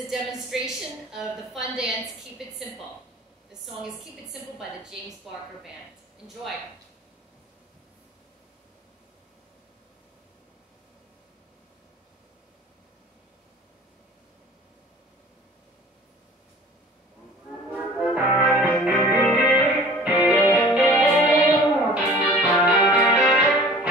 a demonstration of the fun dance Keep It Simple. The song is Keep It Simple by the James Barker Band. Enjoy.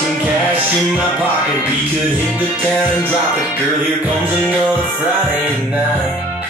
Some cash in my pocket. We could hit the town and drop it. Girl, here comes another Friday night.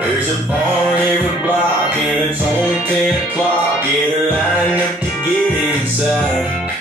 There's a bar on every block and it's only 10 o'clock. Get a line up to get inside.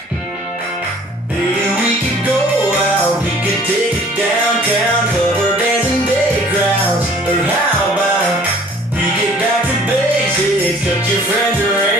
Maybe we could go out, we could take it downtown, cover dancing day crowds. Or how about we get back to basics, cut your friends a rain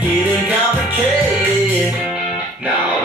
getting complicated. Now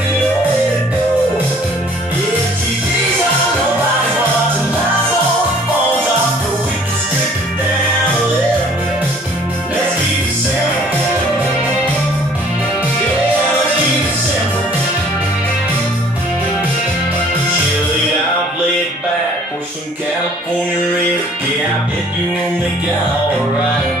California. Yeah, I bet you will make it alright.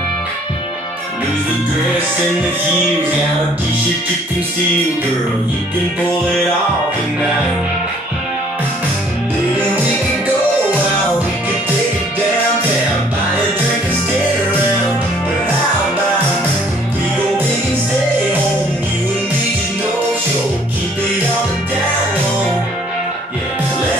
Lose the dress and the heels, got a t-shirt you can steal, girl. You can pull it off tonight.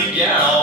like, yeah,